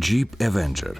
Jeep Avenger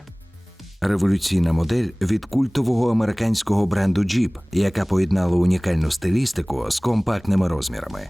революційна модель від культового американського бренду Jeep, яка поєднала унікальну стилістику з компактними розмірами.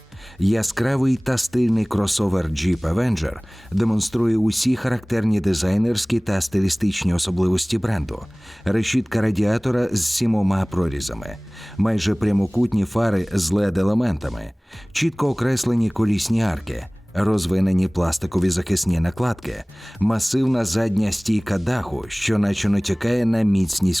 Яскравий та стильний кросовер Jeep Avenger демонструє усі характерні дизайнерські та стилістичні особливості бренду. Решітка радіатора з сімома прорізами, майже прямокутні фари з LED-елементами, чітко окреслені колісні арки, розвинені пластикові захисні накладки, масивна задня стійка даху, що наче натякає на міцність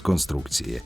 конструкції.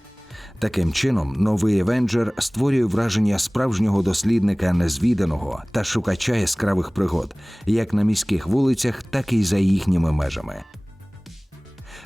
Таким чином, новий Avenger створює враження справжнього дослідника незвіданого та шукача яскравих пригод, як на міських вулицях, так і за їхніми межами.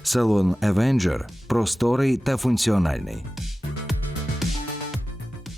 Салон Avenger просторий та функціональний.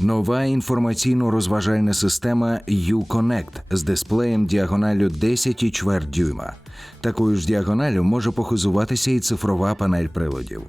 Нова інформаційно-розважальна система U-Connect з дисплеєм діагоналю 10,4 дюйма. Такою ж діагоналю може похизуватися і цифрова панель приладів.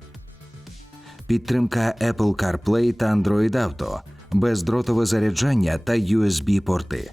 Підтримка Apple CarPlay та Android Auto, бездротове заряджання та USB-порти.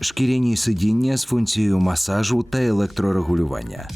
Шкіряні сидіння з функцією масажу та електрорегулювання.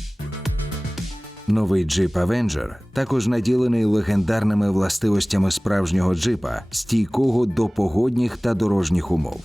Новий Jeep Avenger також наділений легендарними властивостями справжнього джипа, стійкого до погодних та дорожніх умов.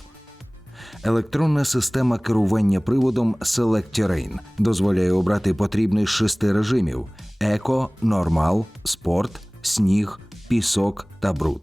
Електронна система керування приводом Select Terrain дозволяє обрати потрібний шести режимів: еко, нормал, спорт, сніг, пісок та бруд.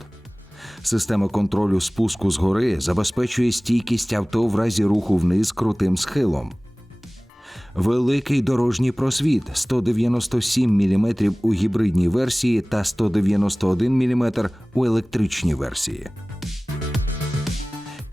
Система контролю спуску з гори забезпечує стійкість авто в разі руху вниз крутим схилом. Великий дорожній просвіт 197 мм у гібридній версії та 191 мм у електричній версії.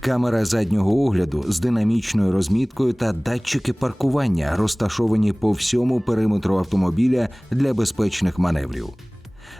Камера заднього огляду з динамічною розміткою та датчики паркування розташовані по всьому периметру автомобіля для безпечних маневрів.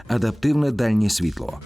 Адаптивне дальнє світло.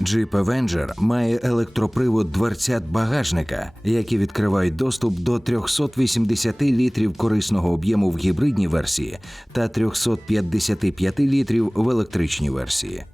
Jeep Avenger має електропривод дверцят багажника, які відкривають доступ до 380 літрів корисного об'єму в гібридній версії та 355 літрів в електричній версії.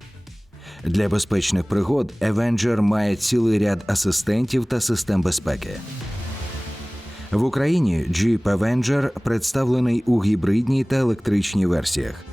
Для безпечних пригод Avenger має цілий ряд асистентів та систем безпеки. В Україні Jeep Avenger представлений у гібридній та електричній версіях.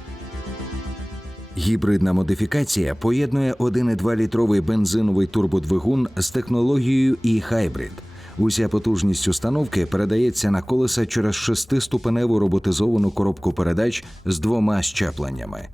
Гібридна модифікація поєднує 1,2 літровий бензиновий турбодвигун з технологією e-Hybrid. Уся потужність установки передається на колеса через шестиступеневу роботизовану коробку передач з двома щепленнями.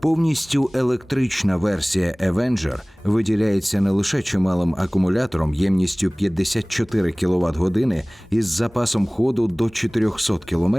Повністю електрична версія Avenger виділяється не лише чималим акумулятором ємністю 54 кВт години із запасом ходу до 400 км,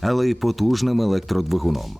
але й потужним електродвигуном.